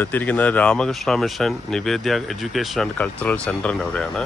എത്തിയിരിക്കുന്നത് Ramakrishna mission Nivedya education and cultural സെന്ററിന്റെ അവിടെയാണ്.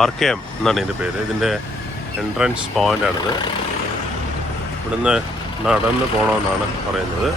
ആർ കെ എം എന്നാണ് ഇതിന്റെ പേര്. ഇതിന്റെ എൻട്രൻസ് പോയിന്റാണിത് ഇവിടുന്ന് നടന്ന് പോകണമെന്നാണ് പറയുന്നത്.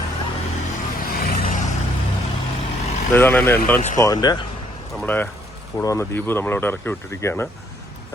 ഇതാണ് എന്റെ എൻട്രൻസ് പോയിന്റ് നമ്മുടെ കൂടെ വന്ന ദ്വീപ് നമ്മളിവിടെ ഇറക്കി വിട്ടിരിക്കുകയാണ്.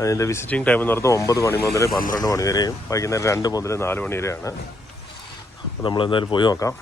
അതിന്റെ വിസിറ്റിംഗ് ടൈം എന്ന് പറഞ്ഞാൽ ഒമ്പത് മണി മുതൽ പന്ത്രണ്ട് മണി വരെയും വൈകുന്നേരം രണ്ട് മുതൽ നാല് മണി വരെയാണ്. അപ്പോൾ നമ്മൾ എന്തായാലും പോയി നോക്കാം.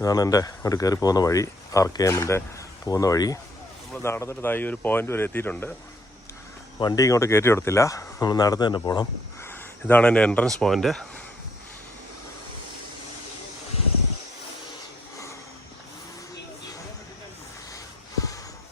ഇതാണ് എന്റെ അങ്ങോട്ട് കയറി പോകുന്ന വഴി ആർ കെ എമ്മിന്റെ പോകുന്ന വഴി. നമ്മൾ നടന്നിട്ട് ഈ ഒരു പോയിന്റ് വരെ എത്തിയിട്ടുണ്ട്. വണ്ടി ഇങ്ങോട്ട് കയറ്റി കൊടുത്തില്ല നമ്മൾ നടന്ന് തന്നെ പോകണം ഇതാണ് എന്റെ എൻട്രൻസ് പോയിന്റ്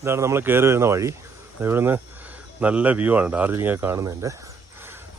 ഇതാണ് നമ്മൾ കയറി വരുന്ന വഴി. ഇവിടുന്ന് നല്ല വ്യൂ ആണ് ഡാർജിലിംഗ് കാണുന്നതിന്റെ.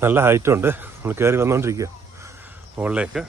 നല്ല ഹൈറ്റ് ഉണ്ട്. നമ്മൾ കയറി വന്നുകൊണ്ടിരിക്കുക മുകളിലേക്ക്.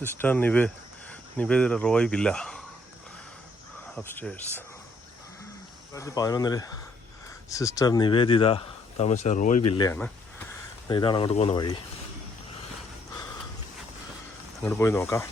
സിസ്റ്റർ നിവേ നിവേദിത റോയ് വില്ല അപ്സ്റ്റേഴ്സ് രണ്ടായിരത്തി പതിനൊന്നിൽ സിസ്റ്റർ നിവേദിത താമസിച്ച റോയ് വില്ലയാണ്. ഇതാണ് അങ്ങോട്ട് പോകുന്ന വഴി. അങ്ങോട്ട് പോയി നോക്കാം.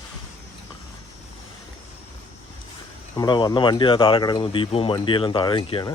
നമ്മുടെ വന്ന വണ്ടി ആ താഴെ കിടക്കുന്നു. ദീപവും വണ്ടിയെല്ലാം താഴെ നിൽക്കുകയാണ്.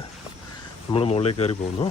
നമ്മൾ മുകളിലേക്ക് കയറി പോകുന്നു.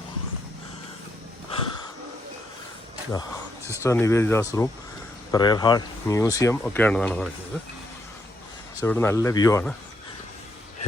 Sister Nivedita's room. Prayer hall museum ഒക്കെയാണെന്നാണ് പറയുന്നത്. പക്ഷെ ഇവിടെ നല്ല വ്യൂ ആണ്.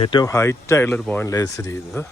ഏറ്റവും ഹൈറ്റ് ആയിട്ടുള്ളൊരു പോയിന്റിലാണ് സ്ഥിതി ചെയ്യുന്നത്.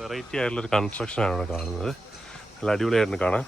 വെറൈറ്റി ആയിട്ടുള്ളൊരു കൺസ്ട്രക്ഷനാണ് ഇവിടെ കാണുന്നത്. നല്ല അടിപൊളിയായിരുന്നു കാണാൻ.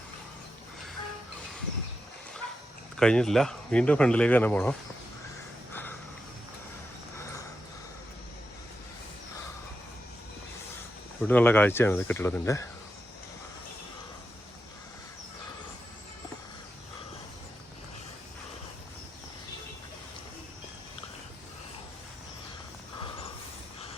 കഴിഞ്ഞിട്ടില്ല. വീണ്ടും ഫ്രണ്ടിലേക്ക് തന്നെ പോകണം ഇവിടെ നല്ല കാഴ്ചയാണ് കെട്ടിടത്തിന്റെ.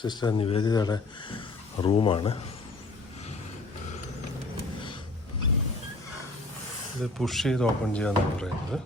സിസ്റ്റർ നിവേദിതയുടെ റൂമാണ്. പുഷ് ചെയ്ത് ഓപ്പൺ ചെയ്യാന്നാണ് പറയുന്നത്.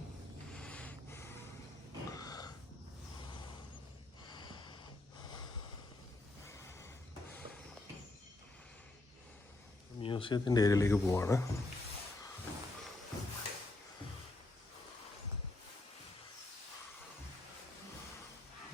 മ്യൂസിയത്തിന്റെ ഏരിയയിലേക്ക് പോവാണ്.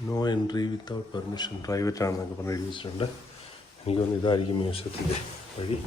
No entry without permission private ആണെന്നൊക്കെ പറഞ്ഞ് എഴുതിയിട്ടുണ്ട്. എനിക്ക് തോന്നുന്നു ഇതായിരിക്കും മ്യൂസിയത്തിന്റെ വഴി.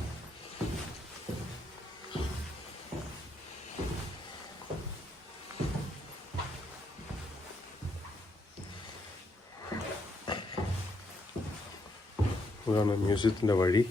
ഇതാണ് മ്യൂസിയത്തിന്റെ വഴി.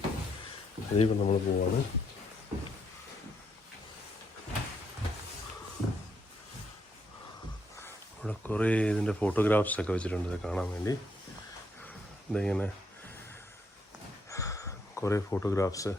അതിലേക്ക് നമ്മൾ പോവാണ്. ഇവിടെ കുറേ ഇതിന്റെ ഫോട്ടോഗ്രാഫ്സ് ഒക്കെ വെച്ചിട്ടുണ്ട് ഇത് കാണാൻ വേണ്ടി. ഇതിങ്ങനെ കുറേ ഫോട്ടോഗ്രാഫ്സ്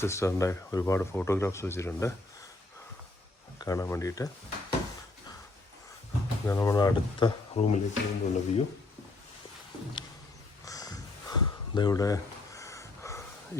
സിസ്റ്ററിന്റെ ഒരുപാട് ഫോട്ടോഗ്രാഫ്സ് വെച്ചിട്ടുണ്ട്. കാണാൻ വേണ്ടിയിട്ട്. ഞാൻ നമ്മുടെ അടുത്ത റൂമിലേക്ക് വ്യൂ. ഇവിടെ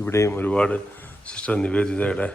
ഇവിടെയും ഒരുപാട് സിസ്റ്റർ നിവേദിതയുടെ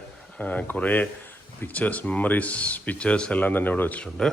കുറേ പിക്ചേഴ്സ് മെമ്മറീസ് പിക്ചേഴ്സ് എല്ലാം തന്നെ ഇവിടെ വെച്ചിട്ടുണ്ട്.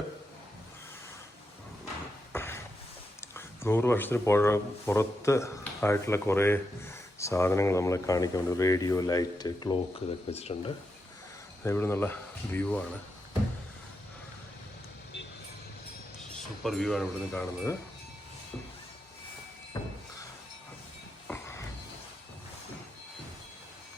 നൂറ് വർഷത്തിന് പുഴ പുറത്ത് ആയിട്ടുള്ള കുറേ സാധനങ്ങൾ നമ്മളെ കാണിക്കാൻ റേഡിയോ ലൈറ്റ് ക്ലോക്ക് ഇതൊക്കെ വെച്ചിട്ടുണ്ട്. ഇവിടെ നിന്നുള്ള വ്യൂ ആണ്. സൂപ്പർ വ്യൂ ആണ് ഇവിടുന്ന് കാണുന്നത്.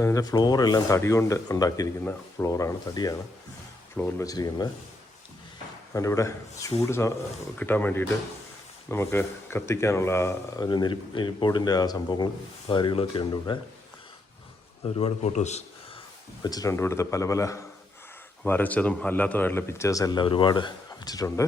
അതിന്റെ ഫ്ലോറെല്ലാം തടി കൊണ്ട് ഉണ്ടാക്കിയിരിക്കുന്ന ഫ്ലോറാണ് തടിയാണ് ഫ്ലോറിൽ വെച്ചിരിക്കുന്നത്. അതിന്റെ ഇവിടെ ചൂട് കിട്ടാൻ വേണ്ടിയിട്ട് നമുക്ക് കത്തിക്കാനുള്ള ഒരു നെരി നെരിപ്പോടിന്റെ ആ സംഭവങ്ങളും കാര്യങ്ങളൊക്കെ ഉണ്ട് ഇവിടെ. ഒരുപാട് ഫോട്ടോസ് വെച്ചിട്ടുണ്ട് ഇവിടുത്തെ പല പല വരച്ചതും അല്ലാത്തതായിട്ടുള്ള പിക്ചേഴ്സ് എല്ലാം ഒരുപാട് വെച്ചിട്ടുണ്ട്.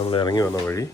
നമ്മൾ ഇറങ്ങി വന്ന വഴി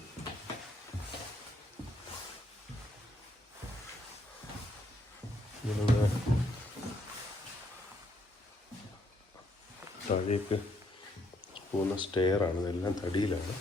പോകുന്ന സ്റ്റെയർ ആണ് ഇതെല്ലാം തടിയിലാണ്.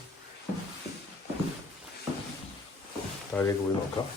താഴേക്ക് പോയി നോക്കാം.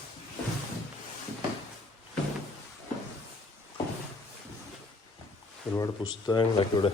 ഒരുപാട് പുസ്തകങ്ങളൊക്കെ ഇവിടെ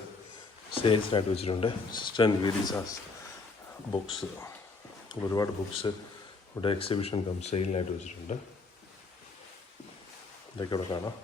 സെയിൽസിനായിട്ട് വെച്ചിട്ടുണ്ട്. സിസ്റ്റർ വിരീസാസ് ബുക്സ് ഒരുപാട് ബുക്സ് ഇവിടെ എക്സിബിഷൻ കം സെയിലിനായിട്ട് വെച്ചിട്ടുണ്ട്. ഇതൊക്കെ ഇവിടെ കാണാം.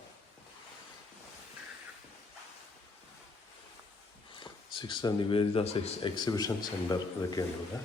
Six Nivedita six exhibition centre ഇതൊക്കെയാണ് ഇവിടെ.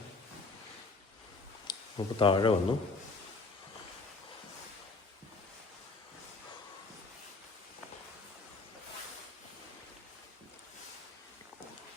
നമുക്ക് താഴെ വന്നു.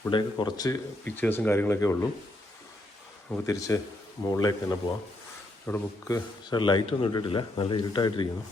ഇവിടെയൊക്കെ കുറച്ച് പിക്ചേഴ്സും കാര്യങ്ങളൊക്കെ ഉള്ളൂ. നമുക്ക് തിരിച്ച് മുകളിലേക്ക് തന്നെ പോവാം. ഇവിടെ ബുക്ക് പക്ഷേ ലൈറ്റൊന്നും ഇട്ടിട്ടില്ല. നല്ല ഇരുട്ടായിട്ടിരിക്കുന്നു.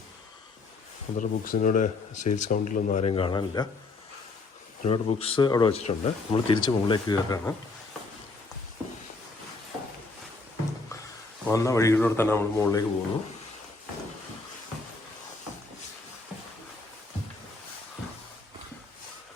അന്നേരം ബുക്സിനോട് സെയിൽസ് കൗണ്ടറിലൊന്നും ആരെയും കാണാനില്ല. ഒരുപാട് ബുക്സ് അവിടെ വെച്ചിട്ടുണ്ട്. നമ്മൾ തിരിച്ച് മുകളിലേക്ക് കയറുകയാണ്. വന്ന വഴികളിലൂടെ തന്നെ നമ്മൾ മുകളിലേക്ക് പോകുന്നു.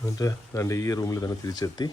എന്നിട്ട് രണ്ട് ഈ റൂമിൽ തന്നെ തിരിച്ചെത്തി.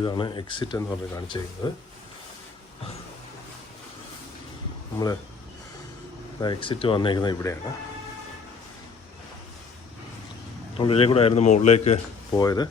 ഇതാണ് എക്സിറ്റ് എന്ന് പറഞ്ഞ് കാണിച്ചിരിക്കുന്നത് നമ്മൾ എക്സിറ്റ് വന്നേക്കുന്നത് ഇവിടെയാണ്. നമ്മൾ ഇതിലേ കൂടെ ആയിരുന്നു മുകളിലേക്ക് പോയത്.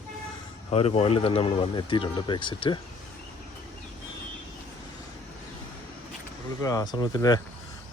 ആ ഒരു പോയിന്റിൽ തന്നെ നമ്മൾ വന്ന് എത്തിയിട്ടുണ്ട് ഇപ്പോൾ എക്സിറ്റ് നമ്മളിപ്പോൾ ആശ്രമത്തിന്റെ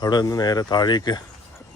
അവിടെ നിന്ന് നേരെ താഴേക്ക്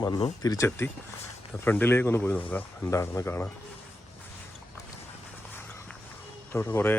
വന്നു തിരിച്ചെത്തി. ഫ്രണ്ടിലേക്കൊന്ന് പോയി നോക്കാം എന്താണെന്ന് കാണാം. അവിടെ കുറേ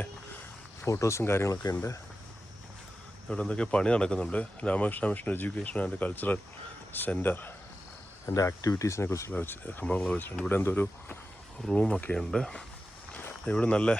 ഫോട്ടോസും കാര്യങ്ങളൊക്കെ ഉണ്ട്. ഇവിടെ എന്തൊക്കെ പണി നടക്കുന്നുണ്ട്. Ramakrishna mission education and cultural centre എന്റെ ആക്ടിവിറ്റീസിനെ കുറിച്ചുള്ള സംഭവങ്ങൾ വെച്ചിട്ടുണ്ട് ഇവിടെ എന്തോ ഒരു റൂമൊക്കെ ഉണ്ട്. ഇവിടെ നല്ല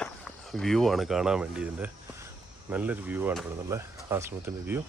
വ്യൂ ആണ് കാണാൻ വേണ്ടി ഇതിന്റെ. നല്ലൊരു വ്യൂ ആണ് ഇവിടെ നല്ല ആശ്രമത്തിന്റെ വ്യൂ.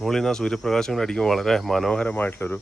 മുകളിൽ നിന്ന് ആ സൂര്യപ്രകാശം കൊണ്ട് അടിക്കുമ്പോൾ വളരെ മനോഹരമായിട്ടുള്ളൊരു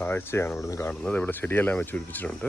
കാഴ്ചയാണ് ഇവിടുന്ന് കാണുന്നത്. ഇവിടെ ചെടിയെല്ലാം വെച്ച് പിടിപ്പിച്ചിട്ടുണ്ട്.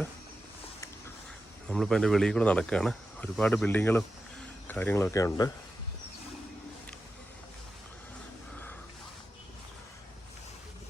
നമ്മളിപ്പോൾ അതിന്റെ വെളിയിൽ കൂടെ നടക്കുകയാണ്. ഒരുപാട് ബിൽഡിങ്ങുകളും കാര്യങ്ങളൊക്കെ ഉണ്ട്.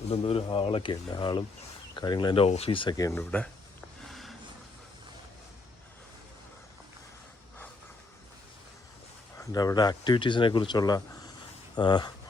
ഇതെന്തോ ഒരു ഹാളൊക്കെ ഉണ്ട്. ഹാളും കാര്യങ്ങളും എന്റെ ഓഫീസൊക്കെ ഉണ്ട് ഇവിടെ. എന്റെ അവരുടെ ആക്ടിവിറ്റീസിനെ കുറിച്ചുള്ള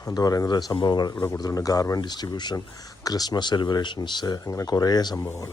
എന്താ പറയുന്നത് സംഭവങ്ങൾ ഇവിടെ കൊടുത്തിട്ടുണ്ട്. ഗാർമെന്റ് ഡിസ്ട്രിബ്യൂഷൻ ക്രിസ്മസ് സെലിബ്രേഷൻസ് അങ്ങനെ കുറേ സംഭവങ്ങൾ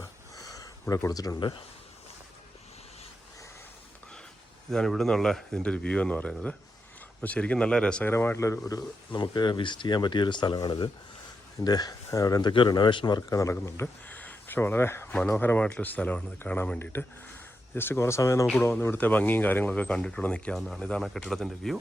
ഇവിടെ കൊടുത്തിട്ടുണ്ട്. ഇതാണ് ഇവിടെ നിന്നുള്ള ഇതിന്റെ ഒരു വ്യൂ എന്ന് പറയുന്നത്. അപ്പോൾ ശരിക്കും നല്ല രസകരമായിട്ടുള്ളൊരു ഒരു നമുക്ക് വിസിറ്റ് ചെയ്യാൻ പറ്റിയൊരു സ്ഥലമാണിത്. ഇതിന്റെ അവിടെ എന്തൊക്കെയോ റിനോവേഷൻ വർക്കൊക്കെ നടക്കുന്നുണ്ട്. പക്ഷെ വളരെ മനോഹരമായിട്ടുള്ളൊരു സ്ഥലമാണ്. ഇത് കാണാൻ വേണ്ടിയിട്ട്. ജസ്റ്റ് കുറേ സമയം നമുക്കിവിടെ വന്ന് ഇവിടുത്തെ ഭംഗിയും കാര്യങ്ങളൊക്കെ കണ്ടിട്ടുള്ള നിൽക്കാവുന്നതാണ്. ഇതാണ് കെട്ടിടത്തിന്റെ view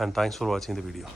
and thanks for watching the video